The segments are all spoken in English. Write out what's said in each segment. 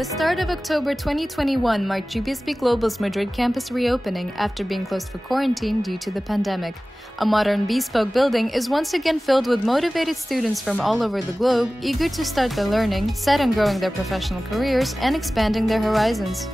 The start of October 2021 marked GBSB Global's Madrid campus reopening after being closed for quarantine due to the pandemic. A modern bespoke building is once again filled with motivated students from all over the globe, eager to start their learning, set on growing their professional careers, and expanding their horizons.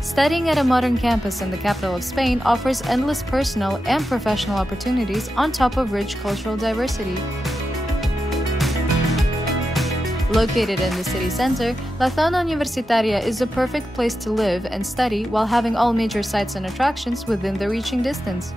Studying at a modern campus in the capital of Spain offers endless personal and professional opportunities on top of rich cultural diversity. Located in the city center, La Zona Universitaria is the perfect place to live and study while having all major sites and attractions within the reaching distance.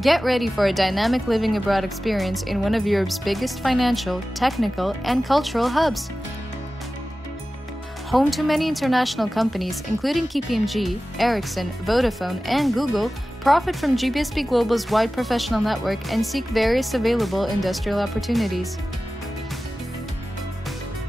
Get ready for a dynamic living abroad experience in one of Europe's biggest financial, technical, and cultural hubs. Home to many international companies, including KPMG, Ericsson, Vodafone, and Google, profit from GBSB Global's wide professional network and seek various available industrial opportunities.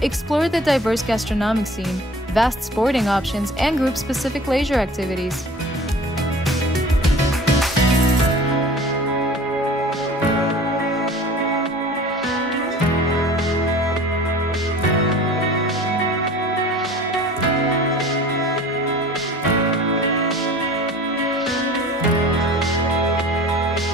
Explore the diverse gastronomic scene, vast sporting options, and group specific leisure activities.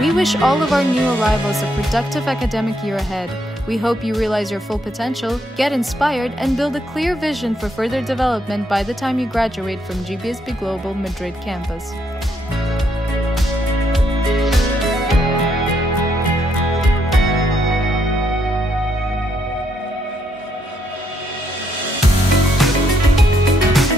We wish all of our new arrivals a productive academic year ahead. We hope you realize your full potential, get inspired, and build a clear vision for further development by the time you graduate from GBSB Global Madrid campus.